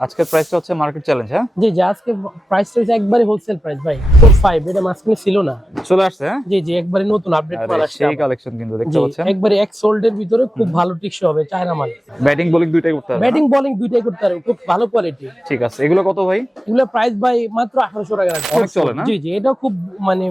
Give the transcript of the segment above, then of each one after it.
আজকের প্রাইসটা হচ্ছে মার্কেট চ্যালেঞ্জ হ্যাঁ? জি জি আজকে প্রাইসটা হচ্ছে একবারে হোলসেল প্রাইস ভাই। ফোর ফাইভ এটা মাঝখানে ছিল না। চলে আসছে হ্যাঁ? জি জি একবারে নতুন আপডেট মাল আসছে সেই কালেকশন কিন্তু দেখতে পাচ্ছেন? একবারে এক সোল্ডের ভিতরে খুব ভালো টিকসই হবে চায়না মাল। ব্যাটিং বোলিং দুইটাই করতে হবে ব্যাটিং বোলিং দুইটাই করতে পারবে খুব ভালো কোয়ালিটি ঠিক আছে এগুলো কত ভাই? এগুলো প্রাইস ভাই মাত্র আঠারোশো টাকা রাখছে। অনেক চলে না? জি জি এটাও খুব মানে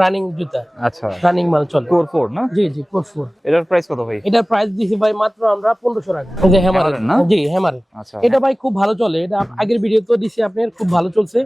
রানিং জুতা। আচ্ছা। রানিং মাল চলে। কোর ফোর না? জি জি কোর ফোর এটার প্রাইস কত ভাই? এটার প্রাইস দিছি ভাই মাত্র আমরা পনেরোশো টাকা। এই যে হ্যামার না? জি হ্যামার আচ্ছা। এটা ভাই খুব ভালো চলে। এটা আগের ভিডিও তো দিছি আপনার খুব ভালো চলছে।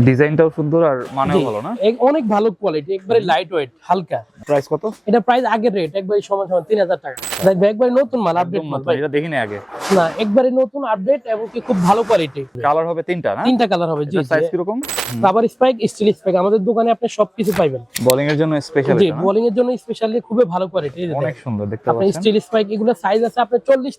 ডিজাইনটাও সুন্দর আর মানেও ভালো না? এক- অনেক ভালো কোয়ালিটি একবারে লাইট ওয়েট হালকা। প্রাইস কত? এটা প্রাইস আগের রেট একবারে সমান সমান তিন হাজার টাকা। দেখবে একবারে নতুন মাল আপডেট মাল এটা দেখিনি আগে। না একবারে নতুন আপডেট এবং কি খুব ভালো কোয়ালিটি কালার হবে তিনটা না? তিনটা কালার হবে জি সাইজ কীরকম? রাবার স্পাইক স্টিল স্পাইক আমাদের দোকানে আপনি সবকিছু পাইবেন। বোলিং এর জন্য স্পেশাল জি বোলিং এর জন্য স্পেশালি খুবই ভালো কোয়ালিটি অনেক সুন্দর দেখতে আপনি পাচ্ছেন। স্টিল স্পাইক এগুলো সাইজ আছে আপনার চল্লিশ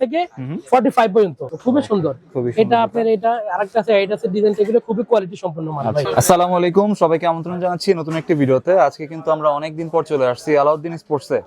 থেকে হুম। ফর্টি ফাইভ পর্যন্ত। খুবই সুন্দর। এটা সুন্দর আপনার এটা আরেকটা আছে এটা আছে ডিজাইন এগুলো খুবই কোয়ালিটি সম্পন্ন মাল ভাই। আচ্ছা। আসসালামু আলাইকুম সবাইকে আমন্ত্রণ জানাচ্ছি নতুন একটি ভিডিওতে। আজকে কিন্তু আমরা অনেক দিন পর চলে আসছি আলাউদ্দিন স্পোর্টসে।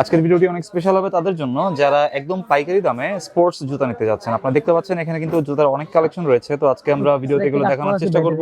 আজকের ভিডিওটি অনেক স্পেশাল হবে তাদের জন্য যারা একদম পাইকারি দামে স্পোর্টস জুতা নিতে যাচ্ছেন। আপনারা দেখতে পাচ্ছেন এখানে কিন্তু জুতার অনেক কালেকশন রয়েছে। তো আজকে আমরা ভিডিওতে এগুলো দেখানোর চেষ্টা করব।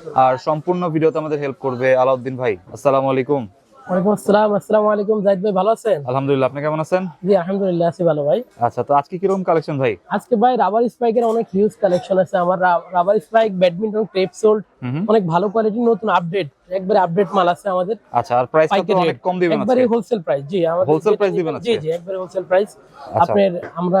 আর সম্পূর্ণ ভিডিওতে আমাদের হেল্প করবে আলাউদ্দিন ভাই। আসসালামু আলাইকুম ওয়ালাইকুম আসসালাম। আসসালামু আলাইকুম জাহিদ ভাই ভালো আছেন? আলহামদুলিল্লাহ আপনি কেমন আছেন? জি আলহামদুলিল্লাহ আছি ভালো ভাই। আচ্ছা তো আজকে কীরকম কালেকশন ভাই? আজকে ভাই রাবার স্পাইকের অনেক হিউজ কালেকশন আছে। আমার rubber spike badminton crepe sole. অনেক ভালো কোয়ালিটির নতুন আপডেট একবারে আপডেট মাল আছে আমাদের। আচ্ছা আর প্রাইসটা তো অনেক কম দিবেন একবারে হোলসেল প্রাইস জি আমাদের যেটা price দিবেন জি জি একবারে হোলসেল প্রাইস আচ্ছা। আপনার আমরা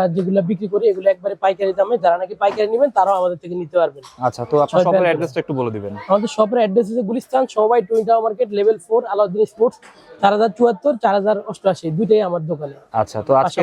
যেগুলো বিক্রি করি এগুলো একবারে পাইকারি দামে যারা নাকি পাইকারি নেবেন তারাও আমাদের থেকে নিতে পারবেন। আচ্ছা তো আপনার শপের অ্যাড্রেসটা একটু বলে দিবেন। আমাদের শপের অ্যাড্রেস হচ্ছে গুলিস্তান সবাই twin tower market level four Alauddin sports চার হাজার চুয়াত্তর চার হাজার অষ্টআশি দুইটাই আমার দোকানে। আচ্ছা তো আজকে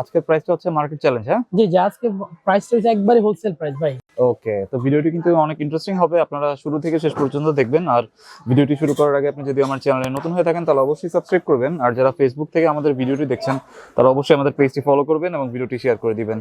আজকের প্রাইসটা হচ্ছে মার্কেট চ্যালেঞ্জ হ্যাঁ? জি জি আজকে প্রাইসটা হচ্ছে একবারে হোলসেল প্রাইস ভাই। ওকে তো ভিডিওটি কিন্তু অনেক ইন্টারেস্টিং হবে। আপনারা শুরু থেকে শেষ পর্যন্ত দেখবেন। আর ভিডিওটি শুরু করার আগে আপনি যদি আমার চ্যানেলে নতুন হয়ে থাকেন তাহলে অবশ্যই সাবস্ক্রাইব করবেন। আর যারা ফেসবুক থেকে আমাদের ভিডিওটি দেখছেন তারা অবশ্যই আমাদের পেজটি ফলো করবেন এবং ভিডিওটি শেয়ার করে দিবেন।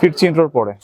ফিরছি ইন্ট্রোর পরে।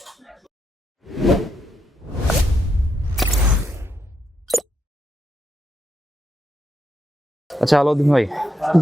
আচ্ছা আলাউদ্দিন ভাই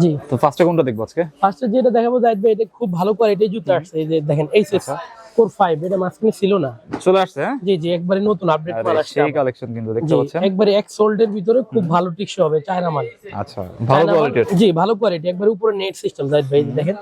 জি। তো ফার্স্টে কোনটা দেখব আজকে? ফার্স্টে যেটা দেখাবো জাহিদ ভাই এটা খুব ভালো কোয়ালিটির জুতো আসছে। এই যে দেখেন এইচএস ফোর ফাইভ এটা মাঝখানে ছিল না। চলে আসছে হ্যাঁ? জি জি একবারে নতুন আপডেট মাল আসছে সেই কালেকশন কিন্তু দেখতে পাচ্ছেন। একবারে এক সোল্ডের ভিতরে খুব ভালো টিকসই হবে চায়না মাল। আচ্ছা ভালো কোয়ালিটির জি ভালো কোয়ালিটি একবারে উপরে নেট সিস্টেম জাহিদ ভাই দেখেন।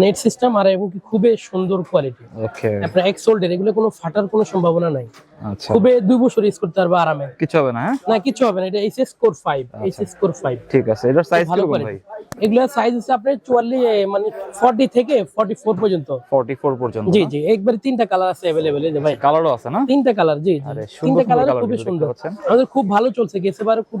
নেট সিস্টেম আর এবং কি খুবই সুন্দর কোয়ালিটি ওকে আপনার এক সোল্ডের এগুলো কোনো ফাটার কোনো সম্ভাবনা নাই। আচ্ছা। খুবই দুই বছর ইউজ করতে পারবে আরামে। কিছু হবে না হ্যাঁ? না কিছু হবে না এটা HS core five HS core five ঠিক আছে এটার সাইজ কীরকম ভাই? কোয়ালিটি এগুলোর সাইজ আছে আপনার চুয়াল্লিশ মানে ফর্টি থেকে ফর্টি ফোর পর্যন্ত। 44 পর্যন্ত জি জি একবারে তিনটা কালার আছে অ্যাভেলেবেল এই যে ভাই। কালারও আছে না? তিনটা কালার জি তিনটা কালার কিন্তু সুন্দর। আমাদের খুব ভালো চলছে গেছে বারে খুব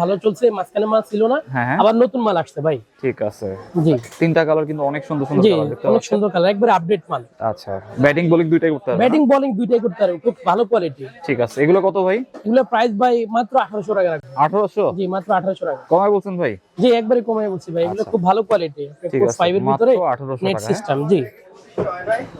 ভালো চলছে মাঝখানে মাল ছিল না হ্যাঁ হ্যাঁ। আবার নতুন মাল আসছে ভাই। ঠিক আছে। জি। তিনটা কালার কিন্তু অনেক সুন্দর সুন্দর কালার দেখতে অনেক সুন্দর কালার একবারে আপডেট মাল। আচ্ছা ব্যাটিং বোলিং দুইটাই করতে হবে ব্যাটিং বোলিং দুইটাই করতে পারবে খুব ভালো কোয়ালিটি ঠিক আছে এগুলো কত ভাই? এগুলো প্রাইস ভাই মাত্র আঠারোশো টাকা রাখবে। 1800 জি মাত্র আঠারোশো টাকা। কমায় বলছেন ভাই? জি একবারে কমাই বলছি ভাই এগুলো খুব ভালো কোয়ালিটি আচ্ছা। ঠিক আছে ফাইভ এর ভিতরে 1800 নেট টাকা? সিস্টেম জি।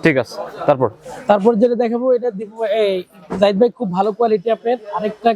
ঠিক আছে তারপর? তারপর যেটা দেখাবো এটা এই জাহিদ ভাই খুব ভালো কোয়ালিটি আপনার। আরেকটা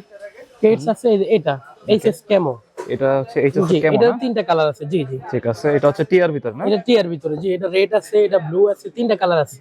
কেটস আছে এটা এইচএস কেমো এটা হচ্ছে এইচএস জি কেমন এটার না? তিনটা কালার আছে জি জি। ঠিক আছে এটা হচ্ছে টিয়ার ভিতর না? এটা টিয়ার ভিতরে জি এটা রেড আছে এটা ব্লু আছে তিনটা কালার আছে।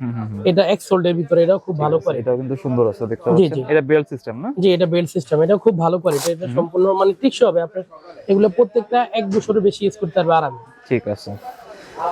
এটা এক্স সোল্ডের ভিতরে এটাও খুব ভালো কোয়ালিটি এটাও কিন্তু সুন্দর আছে দেখতে জি, পাচ্ছেন। জি। এটা বেল্ট সিস্টেম না? জি এটা বেল্ট সিস্টেম এটা খুব ভালো কোয়ালিটি এটা সম্পূর্ণ মানে টিকসই হবে আপনার। এগুলো প্রত্যেকটা এক বছরের বেশি ইউজ করতে পারবে আরামে। ঠিক আছে।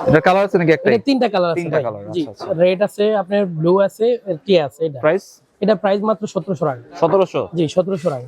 এটা কালার আছে নাকি একটাই? এটা তিনটা কালার আছে তিনটা কালার আচ্ছা, আচ্ছা। রেড আছে আপনার ব্লু আছে টিয়া আছে এটা? প্রাইস এটা প্রাইস মাত্র সতেরোশো টাকা। 1700 জি সতেরোশো টাকা।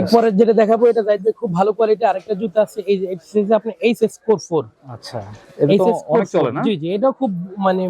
এরপরে যেটা দেখাবো এটা জাহিদ খুব ভালো কোয়ালিটি আরেকটা জুতা আছে এই যে এটা হচ্ছে এইচএস কোর ফোর আচ্ছা এটা তো অনেক চলে না? জি জি এটাও খুব মানে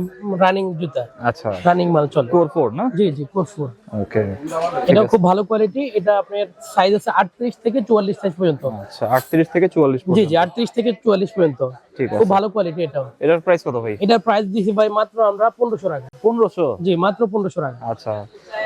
রানিং জুতা। আচ্ছা। রানিং মাল চলে। কোর ফোর না? জি ফোর ওকে এটাও খুব ভালো কোয়ালিটি এটা আপনার সাইজ আছে আটত্রিশ থেকে চুয়াল্লিশ সাইজ পর্যন্ত। আচ্ছা 38 থেকে 44 জি পর্যন্ত। জি আটত্রিশ থেকে চুয়াল্লিশ পর্যন্ত। ঠিক খুব ভালো কোয়ালিটি এটাও। এটার প্রাইস কত ভাই? এটার প্রাইস দিছি ভাই মাত্র আমরা পনেরোশো টাকা। 1500 জি মাত্র পনেরোশো টাকা। আচ্ছা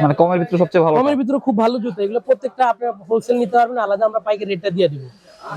মানে কমের ভিতরে সবচেয়ে ভালো কমের ভিতরে খুব ভালো জুতো এগুলো প্রত্যেকটা আপনার হোলসেল নিতে পারবেন আলাদা আমরা পাইকারি রেটটা দিয়ে দিব।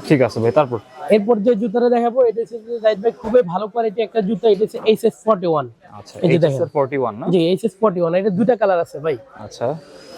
ঠিক আছে ভাই তারপর? এরপর যে জুতাটা দেখাবো এটা হচ্ছে জাহিদ ভাই খুবই ভালো কোয়ালিটি একটা জুতা এটা হচ্ছে এইচএস ফর্টি ওয়ান আচ্ছা এই যে এইচএস দেখেন। 41 না? জি এইচএস ফর্টি ওয়ান এটা দুটো কালার আছে ভাই। আচ্ছা।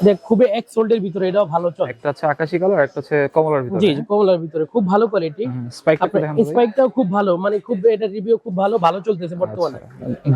যে খুবই এক সোল্ডের ভিতরে এটাও ভালো চলে। একটা হচ্ছে আকাশী কালার একটা হচ্ছে কমলার ভিতরে। জি কমলার ভিতরে। খুব ভালো কোয়ালিটি স্পাইকটা স্পাইকটাও খুব ভালো। মানে খুব এটা রিভিউ খুব ভালো ভালো চলতেছে বর্তমানে।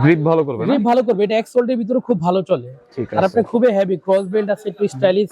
গ্রিপ ভালো করবে গ্রিপ ভালো করবে। এটা এক সোল্ডের ভিতরে খুব ভালো চলে। আর আছে। আপনার খুবই হেভি ক্রস বেল্ট আছে একটু স্টাইলিশ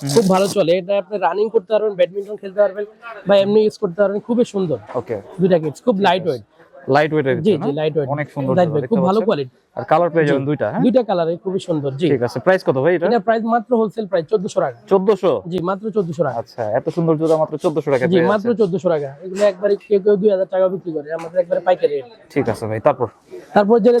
খুব ভালো চলে। এটা আপনি রানিং করতে পারবেন ব্যাডমিন্টন খেলতে পারবেন বা এমনি ইউজ করতে পারবেন। খুবই সুন্দর। ওকে দুইটা কিটস খুব লাইট ওয়েট লাইট ওয়েটের জি জি লাইট ওয়েট অনেক সুন্দর লাইট ওয়েট খুব ভালো কোয়ালিটি আর কালার পেয়ে যাবেন দুইটা হ্যাঁ? দুইটা কালারে খুবই সুন্দর জি। ঠিক আছে প্রাইস কত ভাই এটা? এটা প্রাইস মাত্র হোলসেল প্রাইস 1400 টাকা। 1400 জি মাত্র 1400 টাকা। আচ্ছা এত সুন্দর জুতা মাত্র 1400 টাকা জি মাত্র যাচ্ছে 1400 টাকা। এগুলো একবারে কেউ কেউ 2000 টাকা বিক্রি করে আমাদের একবারে পাইকারি রেট। ঠিক আছে ভাই তারপর? তারপর যেটা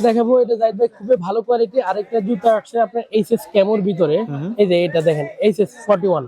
দেখাবো এটা জাহিদ ভাই খুবই ভালো কোয়ালিটি আরেকটা জুতা আসছে আপনার এইচএস ক্যামোর ভিতরে। এই যে এটা দেখেন এইচ এস এইচএস 41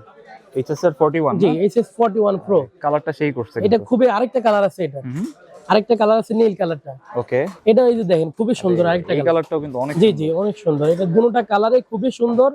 এইচএস এর 41 জি এইচএস 41 প্রো কালারটা সেই করছে এটা খুবই আরেকটা কালার আছে এটা। আরেকটা কালার আছে নীল কালারটা। ওকে। এটা এই যে দেখেন খুবই সুন্দর আরেকটা এই কালারটাও কিন্তু অনেক জি জি অনেক সুন্দর। এটা দুটোটা কালারে খুবই সুন্দর।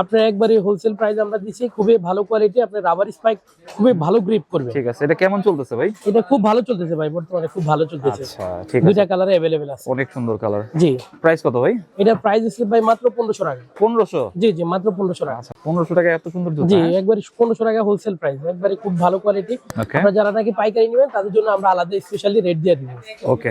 আপনার একবারে হোলসেল প্রাইস আমরা দিচ্ছি খুবই ভালো কোয়ালিটি আপনার রাবার স্পাইক খুবই ভালো গ্রিপ করবে। ঠিক আছে এটা কেমন চলতেছে ভাই? এটা খুব ভালো চলতেছে ভাই বর্তমানে খুব ভালো চলতেছে। আচ্ছা ঠিক আছে। দুইটা কালারে অ্যাভেলেবেল আছে। অনেক সুন্দর কালার। জি। প্রাইস কত ভাই? এটা প্রাইস আছে ভাই মাত্র পনেরোশো টাকা। 1500 জি জি মাত্র পনেরোশো টাকা। আচ্ছা 1500 টাকা এত সুন্দর জুতা জি একবারে পনেরোশো টাকা হোলসেল প্রাইস একবারে খুব ভালো কোয়ালিটি আপনারা যারা নাকি পাইকারি নেবেন তাদের জন্য আমরা আলাদা স্পেশালি রেট দিয়ে দিব ওকে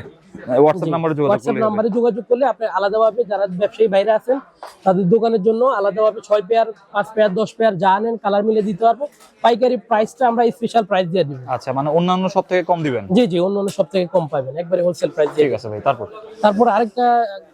হোয়াটসঅ্যাপ নাম্বারে যোগাযোগ হোয়াটসঅ্যাপ নাম্বারে যোগাযোগ করলে আপনি আলাদাভাবে যারা ব্যবসায়ী বাইরে আছেন তাদের দোকানের জন্য আলাদাভাবে ছয় পেয়ার পাঁচ পেয়ার দশ পেয়ার যা নেন কালার মিলে দিতে পারব। পাইকারি প্রাইসটা আমরা স্পেশাল প্রাইস দিয়ে দিব। আচ্ছা মানে অন্যান্য সব থেকে কম দিবেন? জি জি অন্য অন্য সব থেকে কম পাবেন। একবারে হোলসেল প্রাইস দিয়ে ঠিক আছে ভাই তারপর? তারপর আরেকটা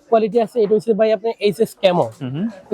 কোয়ালিটি আছে এটা হচ্ছে ভাই আপনি এইচএস ক্যামো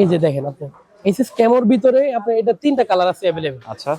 এই যে দেখেন আপনি এইচএস ক্যামোর ভিতরে আপনার এটা তিনটা কালার আছে অ্যাভেলেবেল আচ্ছা।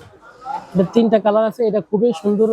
এটা তিনটা কালার আছে এটা খুবই সুন্দর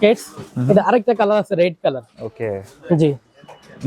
কেটস এটা আরেকটা কালার আছে রেড কালার ওকে জি।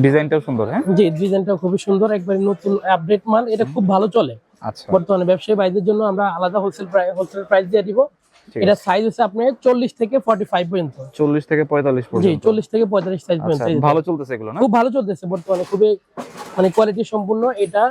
ডিজাইনটাও সুন্দর হ্যাঁ? জি ডিজাইনটা খুবই সুন্দর একবারে নতুন আপডেট মাল এটা খুব ভালো চলে। আচ্ছা। বর্তমানে ব্যবসায়ী ভাইদের জন্য আমরা আলাদা হোলসেল প্রাইস হোলসেল প্রাইস দিয়ে দিব। এটা সাইজ হচ্ছে আপনার চল্লিশ থেকে ফর্টি ফাইভ পর্যন্ত। 40 থেকে 45 পর্যন্ত জি পর্যন্ত। চল্লিশ থেকে পঁয়তাল্লিশ সাইজ পর্যন্ত আচ্ছা ভালো চলতেছে এগুলো না? খুব ভালো চলতেছে বর্তমানে খুবই মানে কোয়ালিটি সম্পূর্ণ। এটা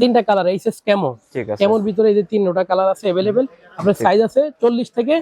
তিনটা কালার এইচএস ক্যামো ঠিক আছে। ক্যামোর ভিতরে এই যে তিনটা কালার আছে অ্যাভেলেবেল আপনার সাইজ আছে চল্লিশ থেকে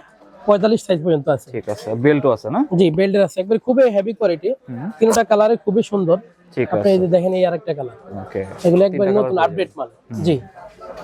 পঁয়তাল্লিশ সাইজ পর্যন্ত আছে। ঠিক আছে বেল্টও আছে না? জি বেল্টের আছে। একবার খুবই হেভি কোয়ালিটি তিনটা কালারে খুবই সুন্দর। ঠিক আছে এই যে দেখেন এই আরেকটা কালার ওকে। এগুলো একবার নতুন আপডেট মাল। জি।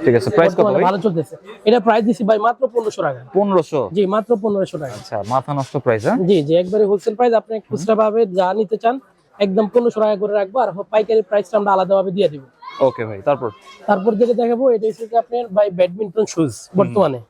ঠিক আছে প্রাইস কত ভাই? ভালো চলতেছে। এটা প্রাইস দিছি ভাই মাত্র পনেরোশো টাকা। 1500 জি মাত্র পনেরোশো টাকা। আচ্ছা মাথা নষ্ট প্রাইস হ্যাঁ? জি জি একবারে হোলসেল প্রাইস আপনি খুচরা ভাবে যা নিতে চান একদম টাকা করে রাখব আর পাইকারি প্রাইসটা আমরা আলাদাভাবে দিয়ে দিব। ওকে ভাই তারপর? তারপর যেটা দেখাবো এটা হচ্ছে আপনার ভাই ব্যাডমিন্টন শুজ বর্তমানে।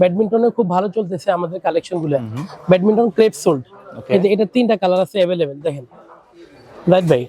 ব্যাডমিন্টনে খুব ভালো চলতেছে আমাদের কালেকশনগুলো। Badminton crepe sole. এই যে এটা তিনটা কালার আছে অ্যাভেলেবেল দেখেন। রাইট ভাই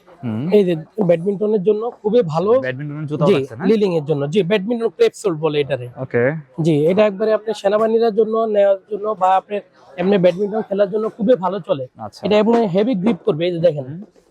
এই যে ব্যাডমিন্টনের জন্য খুবই ভালো ব্যাডমিন্টন জুতা আছে না? লিলিং এর জন্য। জি ব্যাডমিন্টন ক্রেপ সোল্ড বলে এটারে। ওকে জি এটা একবারে আপনি সেনাবাহিনীর জন্য নেওয়ার জন্য বা আপনার এমনি ব্যাডমিন্টন খেলার জন্য খুবই ভালো চলে। আচ্ছা। এটা এমনি হেভি গ্রিপ করবে এই যে দেখেন।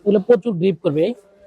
এগুলো প্রচুর গ্রিপ করবে।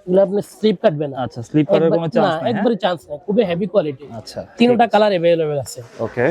এগুলো আপনি স্লিপ কাটবে না। আচ্ছা স্লিপ করার কোনো চান্স নাই হ্যাঁ? একবারে চান্স নাই। খুবই হেভি কোয়ালিটি আচ্ছা তিনটা কালার অ্যাভেলেবেল আছে। ওকে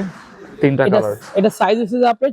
তিনটা কালার এটা সাইজ হচ্ছে আপনার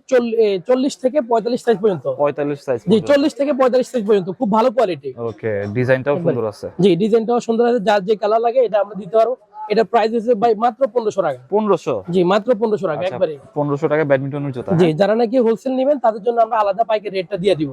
চল্লিশ থেকে পঁয়তাল্লিশ সাইজ পর্যন্ত। 45 সাইজ জি চল্লিশ থেকে পঁয়তাল্লিশ সাইজ পর্যন্ত। খুব ভালো কোয়ালিটি ওকে ডিজাইনটাও সুন্দর আছে। জি ডিজাইনটাও সুন্দর আছে। যার যে কালার লাগে এটা আমরা দিতে পারব। এটা প্রাইস হচ্ছে ভাই মাত্র পনেরোশো টাকা। 1500 জি মাত্র পনেরোশো টাকা আচ্ছা একবারে। 1500 টাকা ব্যাডমিন্টনের জুতা। জি যারা নাকি হোলসেল নেবেন তাদের জন্য আমরা আলাদা পাইকারি রেটটা দিয়ে দিব।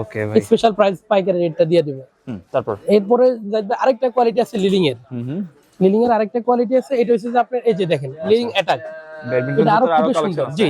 ওকে ভাই। স্পেশাল প্রাইস পাইকারি রেটটা দিয়ে দিব। তারপর? এরপরে আরেকটা কোয়ালিটি আছে লিলিং এর লিলিং এর আরেকটা কোয়ালিটি আছে এটা হচ্ছে যে আপনার এই যে দেখেন লিলিং অ্যাটাক ব্যাডমিন্টন আরও কালেকশন আছে। জি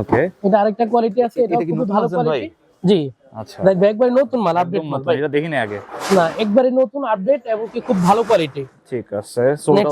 ওকে এটা আরেকটা কোয়ালিটি আছে এটা নতুন ভালো কোয়ালিটি জি। আচ্ছা। একবারে নতুন মাল আপডেট মাল এটা দেখিনি আগে। না একবারে নতুন আপডেট এবং কি খুব ভালো কোয়ালিটি ঠিক আছে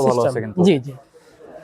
ভালো আছে কিন্তু। জি জি।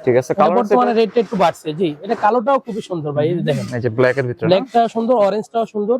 ঠিক আছে এটা কালার বর্তমানে রেটটা একটু বাড়ছে জি। এটা কালোটাও খুবই সুন্দর ভাই এই দেখেন। এই যে ব্ল্যাক এর ভিতরে ব্ল্যাকটা সুন্দর অরেঞ্জটাও সুন্দর।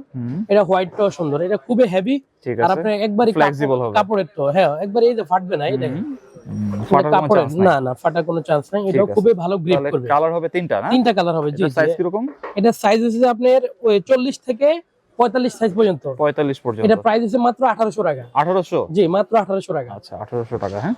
এটা হোয়াইটটাও সুন্দর। এটা খুবই হেভি আর আছে। আপনার একবারই Flexible হবে। কাপড়ের তো হ্যাঁ একবার এই যে ফাটবে না এই দেখেন। হুম, এটা ফাটার কোনো কাপড়ের চান্স নাই। না না ফাটার কোনো চান্স নাই। এটাও খুবই ভালো গ্রিপ করবে। কালার হবে তিনটা না? তিনটা কালার হবে জি সাইজ কি রকম এটা সাইজ হচ্ছে আপনার ওই চল্লিশ থেকে পঁয়তাল্লিশ সাইজ পর্যন্ত। 45 পর্যন্ত। এটা প্রাইস হচ্ছে মাত্র টাকা। 1800 জি মাত্র আঠারোশো টাকা। আচ্ছা 1800 টাকা হ্যাঁ?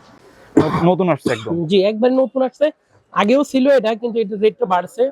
নতুন আসছে একদম। জি একবার নতুন আসছে। আগেও ছিল এটা কিন্তু এটা রেটটা বাড়ছে।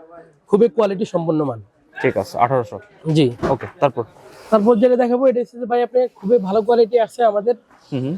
খুবই কোয়ালিটি সম্পন্ন মান ঠিক আছে 1800 জি। ওকে তারপর? তারপর যেটা দেখাবো এটা হচ্ছে ভাই আপনি খুবই ভালো কোয়ালিটি আছে আমাদের। হুম।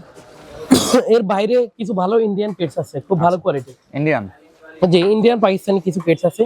এর বাইরে কিছু ভালো ইন্ডিয়ান পেটস আছে খুব ভালো কোয়ালিটি ইন্ডিয়ান জি ইন্ডিয়ান পাকিস্তানি কিছু পেটস আছে।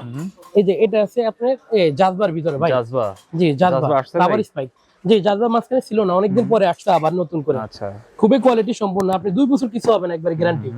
এই যে এটা আছে আপনার জাজবার ভিতরে ভাই। জাজবা জি জাজবা জাজবা রাবার স্পাইক জি জাজবা মাঝখানে ছিল না অনেকদিন পরে আসছে আবার নতুন করে। আচ্ছা। খুবই কোয়ালিটি সম্পূর্ণ আপনি দুই বছর কিছু হবে না একবার গ্যারান্টি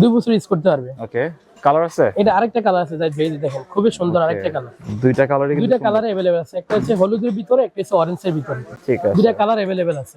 দুই বছর ইউজ করতে পারবে। ওকে কালার আছে? এটা আরেকটা কালার আছে যাই ভেজ দেখেন খুবই সুন্দর আরেকটা কালার দুইটা কালারই দুইটা কালার অ্যাভেলেবেল আছে একটা হচ্ছে হলুদের ভিতরে একটা হচ্ছে অরেঞ্জের ভিতরে। ঠিক আছে। দুইটা কালার অ্যাভেলেবেল আছে।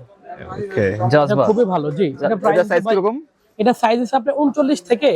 ওকে জাজবা খুবই ভালো জি এটা প্রাইস সাইজ কীরকম? এটা সাইজ আছে আপনার উনচল্লিশ থেকে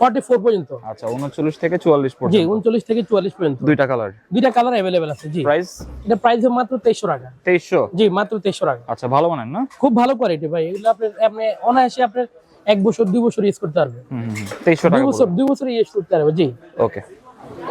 ফর্টি ফোর পর্যন্ত। আচ্ছা 39 থেকে 44 জি পর্যন্ত। উনচল্লিশ থেকে চুয়াল্লিশ পর্যন্ত। দুইটা কালার দুইটা কালার অ্যাভেলেবেল আছে জি। প্রাইস এটা প্রাইস মাত্র তেইশশো টাকা। 2300 জি মাত্র তেইশশো টাকা। আচ্ছা ভালো মানের না? খুব ভালো কোয়ালিটি ভাই এগুলো আপনার আপনি অনায়াসে আপনার এক বছর দুই বছর ইউজ করতে পারবে হুম হুম, হুম। 2300 দুই বছর দুই বছর ইউজ করতে পারবে জি। ওকে।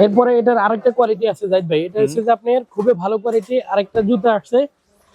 এরপরে এটার আরেকটা কোয়ালিটি আছে জাহিদ ভাই এটা হচ্ছে যে আপনার খুবই ভালো কোয়ালিটি আরেকটা জুতা আসছে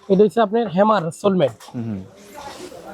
এটা হচ্ছে আপনার হ্যামার সোলমেট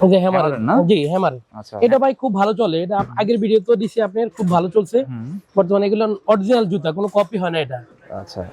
হুম। হ্যামার না? জি হ্যামার আচ্ছা এটা ভাই খুব ভালো চলে। এটা আগের ভিডিও তো দিছি আপনার খুব ভালো চলছে। বর্তমানে এগুলো অরিজিনাল জুতা কোনো কপি হয় না এটা। আচ্ছা।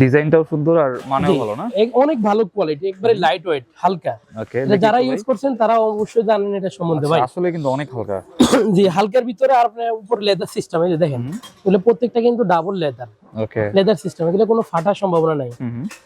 ডিজাইনটাও সুন্দর আর মানেও ভালো না? অনেক ভালো কোয়ালিটি একবারে লাইট ওয়েট হালকা। ওকে যারা ইউজ করছেন তারা অবশ্যই জানেন এটা সম্বন্ধে ভাই। আসলে কিন্তু অনেক হালকা। জি হালকার ভিতরে আর আপনার উপর লেদার সিস্টেম এই দেখেন। এগুলো প্রত্যেকটা কিন্তু double leather okay leather system এগুলো কোনো ফাটার সম্ভাবনা নাই।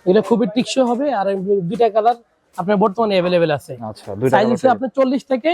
এগুলো খুবই টিকসই হবে আর দুইটা কালার আপনার বর্তমানে অ্যাভেলেবেল আছে। আচ্ছা সাইজ আছে আপনার চল্লিশ থেকে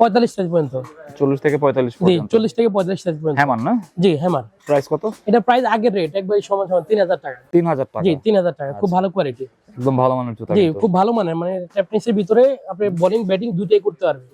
পঁয়তাল্লিশ সাইজ পর্যন্ত। 40 থেকে 45 পর্যন্ত জি পর্যন্ত। চল্লিশ থেকে পঁয়তাল্লিশ সাইজ পর্যন্ত। হ্যাঁ মান না? জি হ্যামার। প্রাইস কত? এটা প্রাইস আগের রেট একবারই সমান সমান তিন হাজার টাকা। 3000 টাকা। জি তিন হাজার টাকা খুব ভালো কোয়ালিটি একদম ভালো মানের জুতা জি খুব ভালো মানের মানে ট্যাপনিসের ভিতরে আপনি বোলিং ব্যাটিং দুটোই করতে পারবে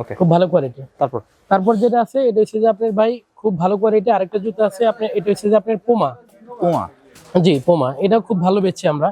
ওকে খুব ভালো কোয়ালিটি তারপর? তারপর যেটা আছে এটা হচ্ছে যে আপনার ভাই খুব ভালো কোয়ালিটি আরেকটা জুতো আছে আপনার এটা হচ্ছে যে আপনার পোমা পুমা জি পোমা এটা খুব ভালো বেচছি আমরা।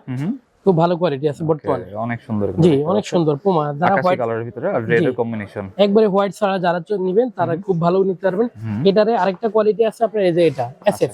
খুব ভালো কোয়ালিটি আছে বর্তমানে অনেক সুন্দর জি অনেক সুন্দর। পোমা যারা হোয়াইট কালারের ভিতরে আর রেড এর কম্বিনেশন একবারে হোয়াইট ছাড়া যারা নিবেন তারা খুব ভালো নিতে পারবেন। এটারে আরেকটা কোয়ালিটি আছে আপনার এই যে এটা এসএফ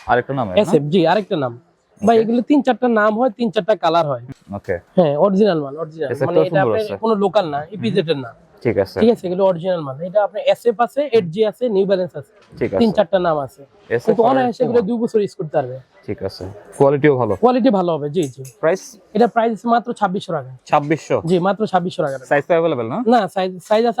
আরেকটা নাম এসএফ জি আরেকটা নাম। ভাই এগুলো তিন চারটা নাম হয় তিন চারটা কালার হয়। ওকে হ্যাঁ অরিজিনাল মাল অরিজিনাল মানে এটা আপনার। কোনো লোকাল না ইপিজেটের না। ঠিক আছে। ঠিক আছে এগুলো অরিজিনাল মাল। এটা আপনার এসএফ আছে এইট জি আছে নিউ ব্যালেন্স আছে। তিন চারটা নাম আছে। কিন্তু অনায়াসে এগুলো দুই বছর ইউজ করতে পারবে। ঠিক আছে কোয়ালিটিও ভালো কোয়ালিটি ভালো হবে জি জি প্রাইস এটা প্রাইস মাত্র ছাব্বিশশো টাকা 2600 জি মাত্র ছাব্বিশশো টাকা সাইজ তো अवेलेबल না না সাইজ সাইজ আছে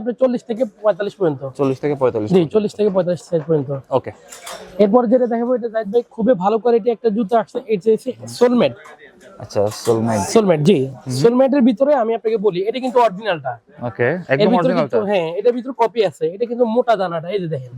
আপনার চল্লিশ থেকে পঁয়তাল্লিশ পর্যন্ত 40 থেকে 45 জি চল্লিশ থেকে পঁয়তাল্লিশ সাইজ পর্যন্ত ওকে এরপর যেটা দেখাবো এটা জাহিদ ভাই খুবই ভালো কোয়ালিটি একটা জুতো আসছে এটা হচ্ছে সোলমেট আচ্ছা সোলমেট সোলমেট জি। সোলমেটের ভিতরে আমি আপনাকে বলি এটা কিন্তু অরিজিনালটা ওকে একদম অরিজিনালটা হ্যাঁ এটার ভিতরে কপি আছে। এটা কিন্তু মোটা দানাটা এই যে দেখেন।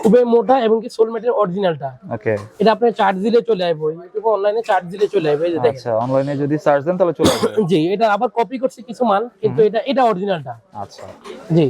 খুবই মোটা এবং কি সোলমেটের অরিজিনালটা ওকে এটা আপনি চার্জ দিলে চলে আসবে ইউটিউবে অনলাইনে চার্জ দিলে চলে আসবে এই যে দেখেন। আচ্ছা অনলাইনে যদি সার্চ দেন তাহলে চলে আসবে। জি এটা আবার কপি করছে কিছু মাল কিন্তু এটা এটা অরিজিনালটা আচ্ছা। জি।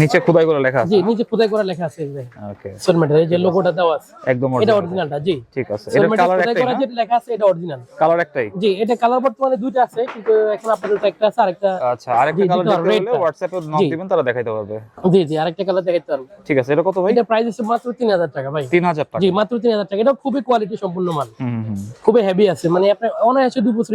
নিচে খোদাই করে লেখা আছে? জি নিচে খোদাই করা লেখা আছে এই যে ওকে সোলমেটের এই যে লোগোটা দেওয়া আছে একদম এটা অরিজিনালটা জি। ঠিক আছে। এটা কালার একটাই করা যেটা লেখা আছে এটা অরিজিনাল কালার একটাই? জি এটা কালার বর্তমানে দুইটা আছে কিন্তু এখন আপাতত একটা আছে আরেকটা আচ্ছা আরেকটা কালার দেখতে হলে হোয়াটসঅ্যাপে নক দিবেন তারা দেখাইতে পারবে। জি জি আরেকটা কালার দেখাইতে পারব। ঠিক আছে এটা কত ভাই? এটা প্রাইস আছে মাত্র তিন হাজার টাকা ভাই। 3000 টাকা। জি মাত্র তিন হাজার টাকা। এটা খুবই কোয়ালিটি সম্পূর্ণ মাল। হুম হুম, খুবই হেভি আছে। মানে আপনি অনায়াসে দুই বছর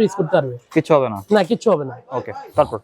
ইউজ করতে পারবে। কিছু হবে না? না কিচ্ছু হবে না। ওকে তারপর?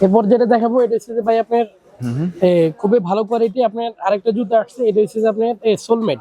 এরপর যেটা দেখাবো এটা হচ্ছে যে ভাই আপনার খুবই ভালো কোয়ালিটি আপনার আরেকটা জুতো আসছে এটা হচ্ছে যে আপনার সোলমেট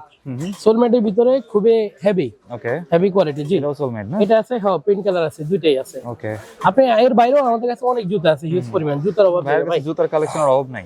সোলমেটের ভিতরে খুবই হেভি ওকে। হেভি কোয়ালিটি জি। সোলমেট না? এটা আছে হ্যাঁ পিঙ্ক কালার আছে দুইটাই আছে। ওকে। আপনি এর বাইরেও আমাদের কাছে অনেক জুতো আছে হিউজ পরিমাণ জুতার অভাব ভাই জুতার কালেকশনের অভাব নাই।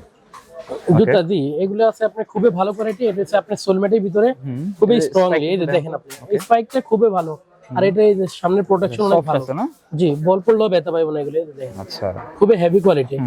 জুতা জি এগুলো আছে আপনার খুবই ভালো কোয়ালিটি এটা হচ্ছে আপনার সোলমেটের ভিতরে খুবই spike এই যে দেখেন। আপনি। স্পাইকটা খুবই ভালো। আর এটা এই যে সামনের প্রোটেকশন অনেক ভালো। আছে না? জি বল পড়লেও ব্যথা পাইবো না এগুলো আচ্ছা। খুবই হেভি কোয়ালিটি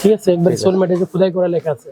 ঠিক আছে একবার সোলমেটে যে খোদাই করা লেখা আছে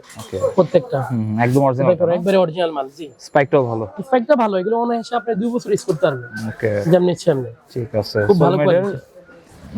প্রত্যেকটা। একদম অরিজিনাল একবারে অরিজিনাল মাল জি। স্পাইকটাও ভালো। স্পাইকটা ভালো এগুলো অনায়াসে আপনি দুই বছর ইউজ করতে পারবেন। ওকে যেমন ইচ্ছে আমি ঠিক আছে। খুব ভালো কোয়ালিটি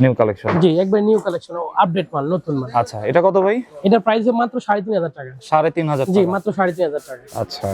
নিউ কালেকশন জি একবার নিউ কালেকশন আপডেট মাল নতুন মাল। আচ্ছা এটা কত ভাই? এটা প্রাইস মাত্র সাড়ে তিন হাজার টাকা। সাড়ে তিন হাজার জি মাত্র সাড়ে তিন হাজার টাকা। আচ্ছা।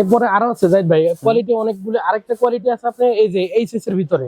এরপরে আরও আছে জাহিদ ভাই কোয়ালিটি অনেকগুলো আরেকটা কোয়ালিটি আছে আপনি এই যে এইচএস এর ভিতরে।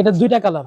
এটা দুইটা কালার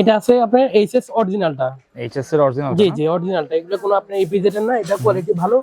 এটা আছে আপনার এইচএস অরিজিনালটা এইচএস এর অরিজিনাল জি জি অরিজিনালটা এগুলো কোনো আপনার ইপিজেটের না এটা কোয়ালিটি ভালো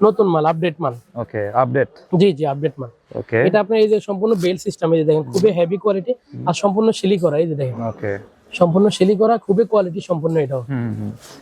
নতুন মাল আপডেট মাল। ওকে আপডেট জি জি আপডেট মাল। ওকে এটা আপনার এই যে সম্পূর্ণ বেল সিস্টেম এই যে দেখেন খুবই হেভি কোয়ালিটি আর সম্পূর্ণ সিলি করা এই যে দেখেন। ওকে সম্পূর্ণ শেলি করা খুবই কোয়ালিটি সম্পূর্ণ এটাও।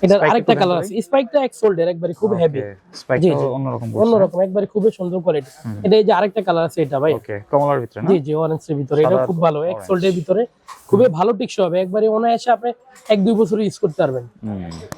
এটার আরেকটা কালার আছে। স্পাইকটা এক সোল্ডের একবারে খুব হেভি স্পাইক জি, জি। অন্যরকম অন্যরকম একবারে খুবই সুন্দর কোয়ালিটি এটা এই যে আরেকটা কালার আছে এটা ভাই। ওকে কমলার ভিতরে না? জি জি অরেঞ্জ এর ভিতরে। এটা খুব ভালো এক। সোল্ডের ভিতরে। খুবই ভালো টিকসই হবে। একবারে অনায়াসে আপনি এক দুই বছর ইউজ করতে পারবেন।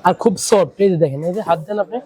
আর খুব সফট এই যে দেখেন এই যে হাত দেন আপনি।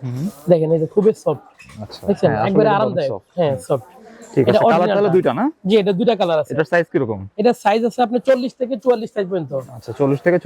দেখেন এই যে খুবই সফট আচ্ছা হ্যাঁ, একবারে আরামদায়ক। হ্যাঁ সফট ঠিক আছে কালার তাহলে দুইটা না? জি এটা দুইটা কালার আছে। এটার সাইজ কীরকম? এটা সাইজ আছে আপনার চল্লিশ থেকে সাইজ পর্যন্ত। আচ্ছা থেকে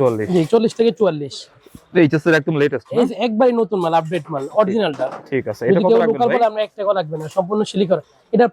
জি এইচএস এর একদম লেটেস্ট এই একবারই নতুন মাল আপডেট মাল অরিজিনালটা ঠিক আছে এটা কত রাখবেন ভাই? আমরা এক টাকা লাগবে না সম্পূর্ণ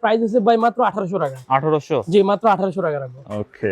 প্রাইস আছে ভাই মাত্র আঠারোশো টাকা। আঠারোশো? জি মাত্র আঠারোশো টাকা রাখব। ওকে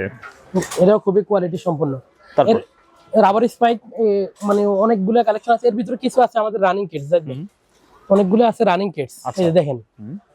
এটাও খুবই কোয়ালিটি সম্পূর্ণ। তারপর? রাবার স্পাইক মানে অনেকগুলো কালেকশন আছে। এর ভিতরে কিছু আছে আমাদের রানিং কিটস দেখবেন? অনেকগুলো আছে রানিং কিটস আচ্ছা। এই দেখেন।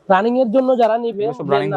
রানিং এর জন্য যারা নিবে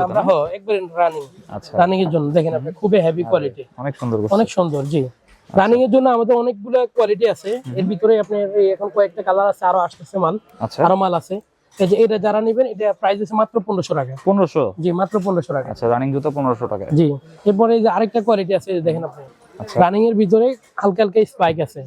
আমরা? হ্যাঁ একবার রানিং আচ্ছা। রানিং এর জন্য দেখেন আপনি খুবই হেভি কোয়ালিটি অনেক সুন্দর অনেক সুন্দর জি। রানিং এর জন্য আমাদের অনেকগুলো কোয়ালিটি আছে। এর ভিতরে আপনার এখন কয়েকটা কালার আছে আরও আসতেছে মাল। আচ্ছা। আরও মাল আছে। এই যে এটা যারা নেবেন এটা প্রাইস আছে মাত্র পনেরোশো টাকা। পনেরোশো? জি মাত্র পনেরোশো টাকা। আচ্ছা রানিং জুতো পনেরোশো টাকা। জি। এরপরে এই যে আরেকটা কোয়ালিটি আছে দেখেন আপনি। আচ্ছা। রানিং এর ভিতরে হালকা হালকা স্পাইক আছে।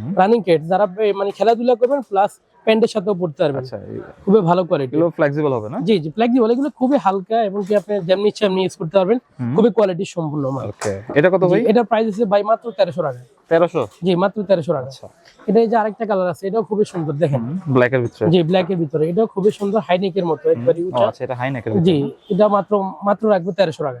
রানিং কেট যারা মানে খেলাধুলা করবেন প্লাস প্যান্টের সাথেও পড়তে পারবেন। আচ্ছা খুবই ভালো কোয়ালিটি এগুলো ফ্লেক্সিবল হবে না? জি জি ফ্লেক্সিবল এগুলো খুবই হালকা এবং কি আপনি যেমনি ইচ্ছা এমনি ইউজ করতে পারবেন। খুবই কোয়ালিটি সম্পূর্ণ মাল। ওকে এটা কত ভাই? এটা প্রাইস আছে ভাই মাত্র 1300 টাকা। তেরোশো? জি মাত্র তেরোশো টাকা। আচ্ছা। এটা এই যে আরেকটা কালার আছে এটাও খুবই সুন্দর দেখেন। ব্ল্যাক এর ভিতরে? জি ব্ল্যাক এর ভিতরে। এটাও খুবই সুন্দর হাইনেকের মতো একবারে ও আচ্ছা এটা হাই নেকের জি এটা মাত্র মাত্র রাখব তেরোশো টাকা।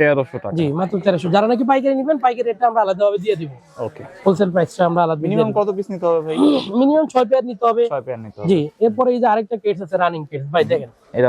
তেরোশো টাকা। জি মাত্র তেরোশো। যারা নাকি পাইকারি নেবেন পাইকারি রেটটা আমরা আলাদাভাবে দিয়ে দিব। ওকে হোলসেল প্রাইসটা আমরা আলাদা মিনিমাম কত পিস নিতে হবে ভাই? মিনিমাম ছয় পেয়ার নিতে হবে। ছয় পেয়ার নিতে হবে। জি এরপরে এই যে আরেকটা কেটস আছে রানিং কেটস ভাই দেখেন। এটা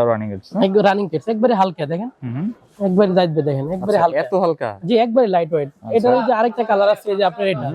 রানিং কেটস একবারে হালকা দেখেন। হুম। একবারে দাইবে দেখেন একবারে আচ্ছা, হালকা। এত হালকা? জি একবারে লাইট ওয়েট এটা যে আরেকটা কালার আছে যে আপনার এটা।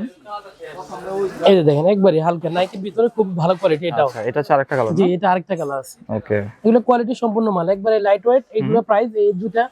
এই যে দেখেন একবারে হালকা নাইকের ভিতরে খুব ভালো কোয়ালিটি এটাও। আচ্ছা এটা হচ্ছে আরেকটা কালার জি এটা আরেকটা কালার আছে। ওকে এগুলো কোয়ালিটি সম্পূর্ণ মাল একবারে লাইট ওয়েট এগুলো প্রাইস এই দুটা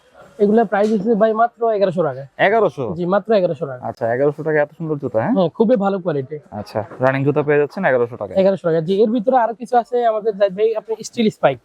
এগুলো প্রাইস হচ্ছে ভাই মাত্র এগারোশো টাকা। এগারোশো? জি মাত্র এগারোশো টাকা। আচ্ছা এগারোশো টাকা এত সুন্দর জুতা হ্যাঁ? হ্যাঁ খুবই ভালো কোয়ালিটি আচ্ছা রানিং জুতা পেয়ে যাচ্ছেন এগারোশো টাকা এগারোশো টাকা। জি এর ভিতরে আরও কিছু আছে আমাদের ভাই আপনি স্টিল স্পাইক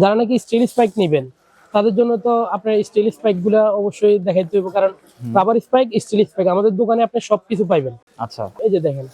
যারা নাকি স্টিল স্পাইক নেবেন তাদের জন্য তো আপনার স্টিল স্পাইকগুলা অবশ্যই দেখাইতে হবে কারণ রাবার স্পাইক স্টিল স্পাইক আমাদের দোকানে আপনি সবকিছু পাইবেন। আচ্ছা। এই যে দেখেন।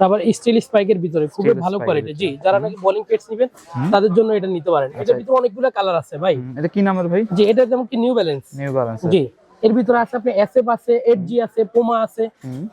রাবার স্টিল স্পাইকের ভিতরে খুবই ভালো কোয়ালিটি জি যারা নাকি বোলিং পেটস নেবেন তাদের জন্য এটা নিতে পারেন। এটার ভিতরে অনেকগুলো কালার আছে ভাই। এটা কি নামের ভাই? জি এটা যেমন কি নিউ ব্যালেন্স নিউ ব্যালেন্স জি এর ভিতরে আছে আপনি এসএফ আছে এইট জি আছে পোমা আছে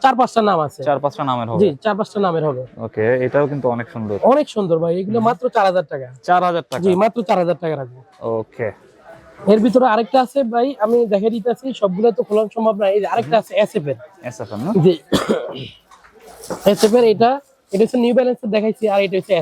চার পাঁচটা নাম আছে। চার পাঁচটা নামের জি চার পাঁচটা নামের হবে। ওকে এটাও কিন্তু অনেক সুন্দর। অনেক সুন্দর ভাই এগুলো মাত্র চার হাজার টাকা। চার হাজার টাকা। জি মাত্র চার হাজার টাকা রাখব। ওকে। এর ভিতরে আরেকটা আছে ভাই আমি দেখে দিতেছি সবগুলো তো খোলা সম্ভব না। এই আরেকটা আছে এসএফ এর। এসএফ না? জি এসএফ এর এটা এটা হচ্ছে নিউ ব্যালেন্স দেখাইছি আর এটা হচ্ছে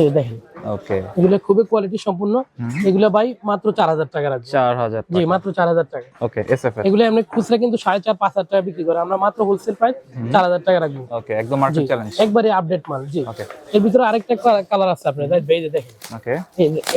এই দেখেন। ওকে এগুলো খুবই কোয়ালিটি সম্পূর্ণ। এগুলো ভাই মাত্র চার হাজার টাকা রাখব। চার হাজার জি মাত্র চার হাজার টাকা। ওকে এগুলো এমনি খুচরা কিন্তু সাড়ে চার পাঁচ হাজার টাকা বিক্রি করে। আমরা মাত্র হোলসেল প্রাইস চার হাজার টাকা রাখব। ওকে একদম মার্কেট চ্যালেঞ্জ একবারে আপডেট মাল জি। ওকে এর ভিতরে আরেকটা কালার আছে তাই এই দেখেন। ওকে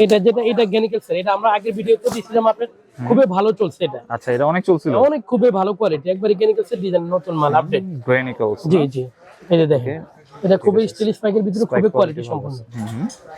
এটা যেটা এটা গেনিকেল স্যার এটা আমরা আগের ভিডিওতে দিয়েছিলাম আপনার খুবই ভালো চলছে এটা। আচ্ছা এটা অনেক চলছিল? অনেক খুবই ভালো কোয়ালিটি একবারে গেনিকেল স্যার ডিজাইন নতুন মাল আপডেট জি জি। এই যে দেখেন এটা খুবই স্টাইলিশ পাইকের ভিতরে খুবই কোয়ালিটি সম্পন্ন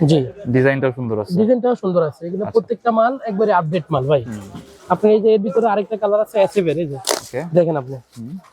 জি। ডিজাইনটাও সুন্দর আছে। ডিজাইনটাও সুন্দর আছে। এগুলো প্রত্যেকটা মাল একবারে আপডেট মাল ভাই। আপনি এই যে এর ভিতরে আরেকটা কালার আছে অ্যাসেভের এই যে। ওকে দেখেন আপনি।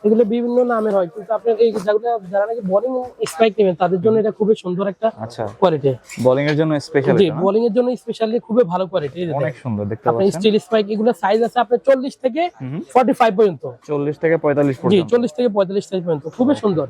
এগুলো বিভিন্ন নামের হয় কিন্তু আপনার এই যেগুলো যারা নাকি বোলিং স্পাইক নেবেন তাদের জন্য এটা খুবই সুন্দর একটা আচ্ছা। কোয়ালিটি বোলিং এর জন্য স্পেশাল জি বোলিং এর জন্য স্পেশালি খুবই ভালো কোয়ালিটি অনেক সুন্দর দেখতে আপনি স্টিল স্পাইক এগুলো সাইজ আছে আপনার চল্লিশ থেকে হুম। ফর্টি ফাইভ পর্যন্ত। চল্লিশ থেকে পঁয়তাল্লিশ জি পর্যন্ত। চল্লিশ থেকে পঁয়তাল্লিশ সাইজ পর্যন্ত খুবই সুন্দর।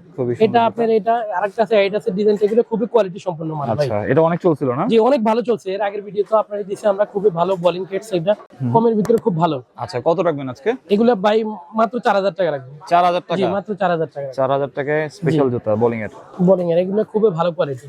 এটা আপনার এটা আরেকটা আছে এটা আছে ডিজাইন এগুলো খুবই কোয়ালিটি সম্পন্ন মাল ভাই। আচ্ছা এটা অনেক চলছিল না? জি অনেক ভালো চলছে। এর আগের ভিডিও তো আপনারা দিয়েছে আমরা খুবই ভালো বোলিং কেটস এটা কমের ভিতরে খুব ভালো। আচ্ছা কত রাখবেন আজকে? এগুলো বাই মাত্র চার হাজার টাকা রাখবে। চার হাজার জি টাকা মাত্র চার হাজার টাকা চার হাজার টাকায় স্পেশাল জুতা বোলিং এর? বোলিং এর এগুলো খুবই ভালো কোয়ালিটি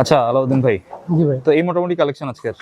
আচ্ছা আলাউদ্দিন ভাই। জি ভাই। তো এই মোটামুটি কালেকশন আজকের?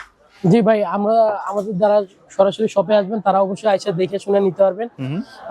জি ভাই আমরা আমাদের যারা সরাসরি শপে আসবেন তারা অবশ্যই আইসা দেখে শুনে নিতে পারবেন।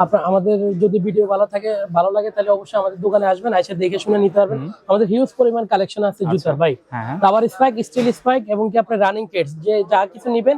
আপনার আমাদের যদি ভিডিও ভালো থাকে ভালো লাগে তাহলে অবশ্যই আমাদের দোকানে আসবেন আইসা দেখে শুনে নিতে পারবেন। আমাদের হিউজ পরিমাণ কালেকশন আছে জুতার ভাই। হ্যাঁ স্পাইক স্টিল স্পাইক এবং কি আপনার রানিং কেটস যে যা কিছু নেবেন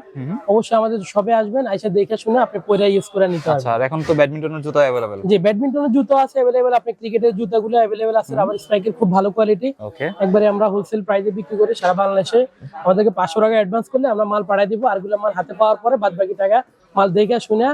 অবশ্যই আমাদের শপে আসবেন আইসা দেখে শুনে আপনি পরে ইউজ করে নিতে পারবেন। আচ্ছা এখন তো ব্যাডমিন্টনের জুতা অ্যাভেলেবেল যে ব্যাডমিন্টনের জুতো আছে অ্যাভেলেবেল আপনি ক্রিকেটের জুতাগুলো অ্যাভেলেবেল আছে রাবার স্পাইকের খুব ভালো কোয়ালিটি ওকে একবারে আমরা হোলসেল প্রাইসে বিক্রি করি সারা বাংলাদেশে। আমাদেরকে পাঁচশো টাকা অ্যাডভান্স করলে আমরা মাল পাঠাই দিব আরগুলো মাল হাতে পাওয়ার পরে বাদ বাকি টাকা মাল দেখে শুনে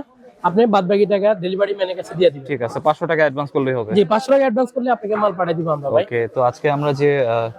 আপনি বাদ বাকি টাকা ডেলিভারি ম্যানের কাছে দিয়ে দিবেন। ঠিক আছে পাঁচশো টাকা অ্যাডভান্স করলেই হবে। জি পাঁচশো টাকা অ্যাডভান্স করলে আপনাকে মাল পাঠিয়ে দিব আমরা ভাই। ওকে তো আজকে আমরা যে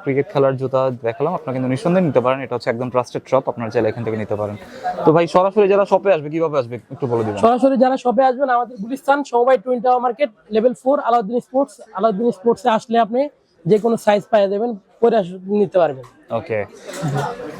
ক্রিকেট খেলার জুতা দেখালাম আপনারা কিন্তু নিঃসন্দেহে নিতে পারেন। এটা হচ্ছে একদম ট্রাস্টেড শপ আপনারা চাইলে এখান থেকে নিতে পারেন। তো ভাই সরাসরি যারা শপে আসবে কীভাবে আসবে? একটু বলে দিবেন। সরাসরি যারা শপে আসবেন আমাদের গুলিস্তান সমবায় twin tower market level four Alauddin sports Alauddin স্পোর্টসে আসলে আপনি যে কোনো সাইজ পাই যাবেন। পরে নিতে পারবেন। ওকে।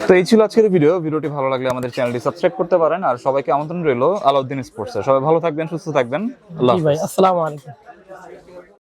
তো এই ছিল আজকের ভিডিও ভিডিওটি ভালো লাগলে আমাদের চ্যানেলটি সাবস্ক্রাইব করতে পারেন। আর সবাইকে আমন্ত্রণ রইল আলাউদ্দিন স্পোর্টসে সবাই ভালো থাকবেন সুস্থ থাকবেন। আল্লাহ ভাই আসসালামু আলাইকুম।